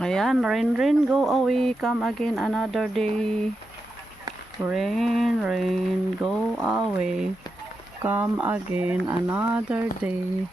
Ayan, rain, rain, go away, come again another day. Rain, rain, go away, come again another day.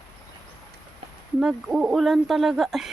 Nag-uulan talaga. Ay,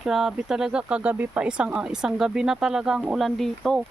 grabe talaga, kagabi pa isang ah, isang gabi na talaga ang ulan dito.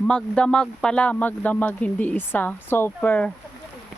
Magdamag pala, magdamag hindi isa. Super.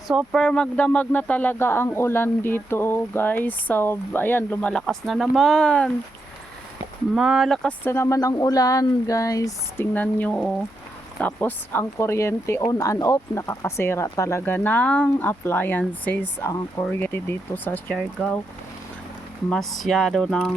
Super magdamag na talaga ang ulan dito, guys. So, ayan, lumalakas na naman. Malakas na naman ang ulan, guys. Tingnan nyo, oh. Tapos, ang kuryente on and off, nakakasira talaga ng appliances. Ang kuryente dito sa Siargao. Masyado ng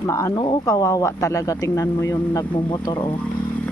maano, kawawa talaga. Tingnan mo yung nagmumotor, oh.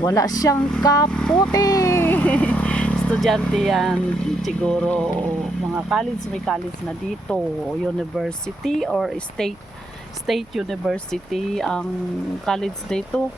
Wala siyang kaputi. Estudyante yan. Siguro, mga college, may college na dito. University or state State University ang college dito.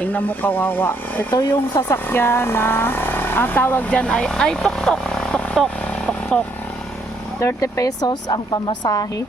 Tingnan mo kawawa. Ito yung sasakyan na ang tawag dyan ay ay tok-tok, tok-tok, tok-tok. 30 pesos ang pamasahe.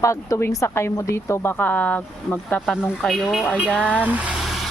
Pag tuwing sakay mo dito, baka magtatanong kayo. Ayan.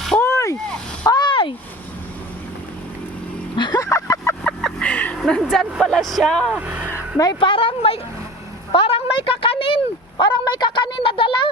Hoy! Hoy! Nandyan pala siya. May parang may parang may kakanin. Parang may kakanin na dala.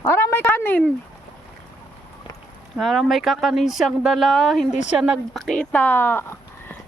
Parang may kanin. Parang may kakanin siyang dala. Hindi siya nagpakita.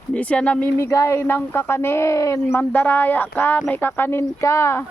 Hindi siya namimigay ng kakanin. Mandaraya ka, may kakanin ka.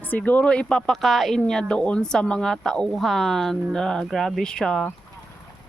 Siguro ipapakain niya doon sa mga tauhan. Ah, grabe siya.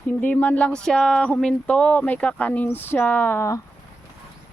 Hindi man lang siya huminto, may kakanin siya.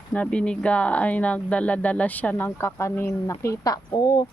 Na biniga ay nagdala-dala siya ng kakanin. Nakita ko,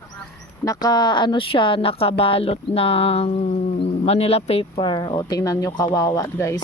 naka ano siya, nakabalot ng Manila paper. O tingnan nyo kawawa guys.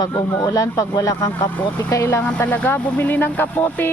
Pag umuulan, pag wala kang kapote, kailangan talaga bumili ng kapote.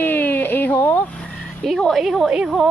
Iho, iho, iho, iho.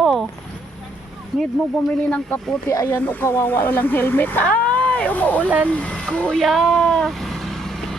Need mo bumili ng kaputi. Ayan, o kawawa, walang helmet. Ay, umuulan, kuya.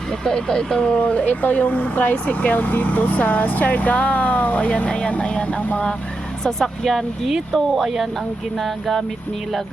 Ito, ito, ito, ito yung tricycle dito sa Siargao. Ayan, ayan, ayan, ang mga sasakyan dito. Ayan, ang ginagamit nila.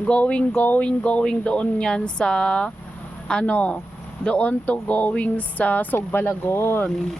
Going, going, going doon yan sa, ano, doon to going sa Sogbalagon.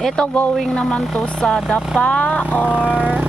Ito going naman to sa Dapa or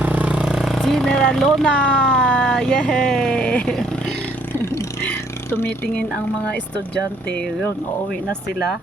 General Luna. Yehey! Tumitingin ang mga estudyante. Yun, uuwi na sila.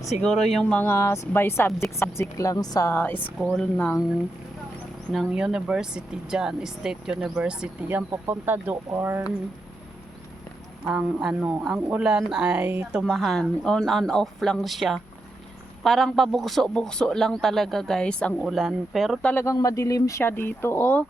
Siguro yung mga by subject subject lang sa school ng ng university dyan, State University. Yan pupunta doon. Ang ano, ang ulan ay tumahan. On and off lang siya. Parang pabugso-bugso lang talaga guys ang ulan. Pero talagang madilim siya dito oh.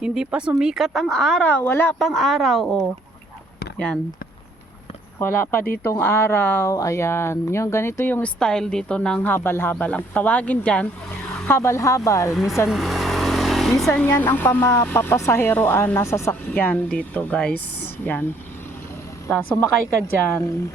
Hindi pa sumikat ang araw. Wala pang araw, oh. Yan. Wala pa ditong araw. Ayan. Yung ganito yung style dito ng habal-habal. Ang tawagin dyan, habal-habal. Minsan, minsan yan ang pamapapasaheroan na sasakyan dito, guys. Yan. Ta, sumakay ka dyan.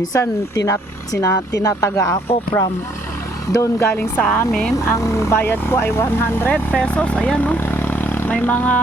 Minsan, tinat, sina, tinataga ako from doon galing sa amin. Ang bayad ko ay 100 pesos. Ayan, oh. May mga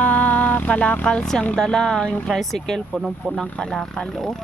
kalakal siyang dala, yung tricycle punong-punang kalakal, oh.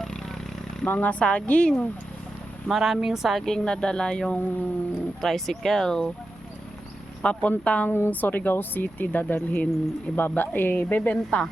Mga saging. Maraming saging na dala yung tricycle. Papuntang Surigao City dadalhin, ibaba eh bebenta.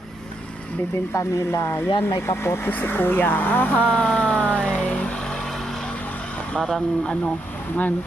Bebenta nila. Yan may kapote si Kuya. Ahay. Parang ano, man.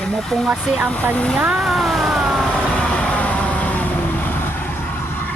Umupungasi ang kanya.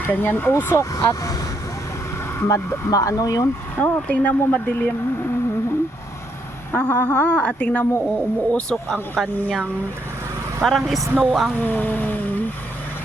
Ganyan usok at mad, maano yun? Oh, tingnan mo madilim. Mhm. Ahaha, at tingnan mo oh, umuusok ang kanyang parang snow ang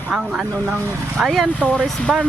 ang ano ng ayan tourist van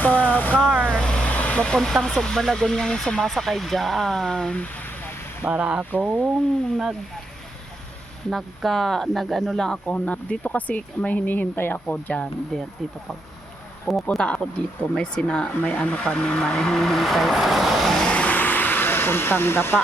pa car papuntang Sugbalagon yung sumasakay diyan para akong nag nagka nag ano lang ako na dito kasi may hinihintay ako diyan dito pag pumupunta ako dito may sina may ano kami may hinihintay puntang dapa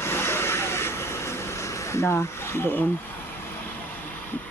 na doon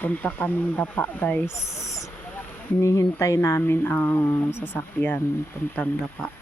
punta kaming dapa guys hinihintay namin ang sasakyan puntang Dapa.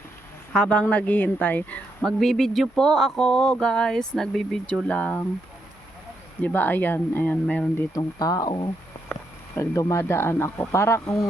Habang naghihintay, magbibideo po ako, guys. Nagbibideo lang. 'Di ba? Ayan, ayan, mayroon ditong tao. Pag dumadaan ako, para kung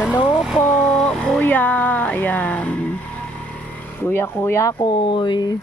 Hello po, kuya. Ayan. Kuya, kuya, kuy.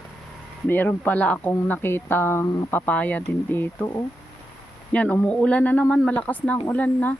Meron pala akong nakitang papaya din dito, oh. Yan, umuulan na naman. Malakas na ang ulan na.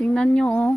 Tingnan nyo, oh.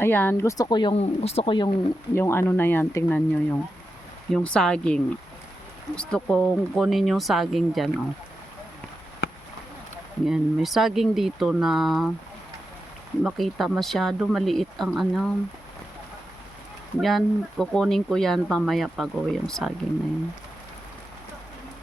Ayan, gusto ko yung, gusto ko yung, yung ano na yan. Tingnan nyo yung, yung saging. Gusto kong kunin yung saging dyan, oh. Yan, may saging dito na makita masyado maliit ang ano. Yan, kukunin ko yan pamaya pag uwi yung saging na yun.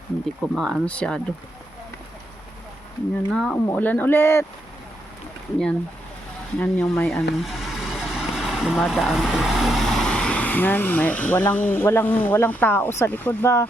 Hindi ko maano masyado. Yan na, umuulan ulit. Yan. Yan yung may ano. Dumadaan dito. Yan, may walang walang walang tao sa likod ba?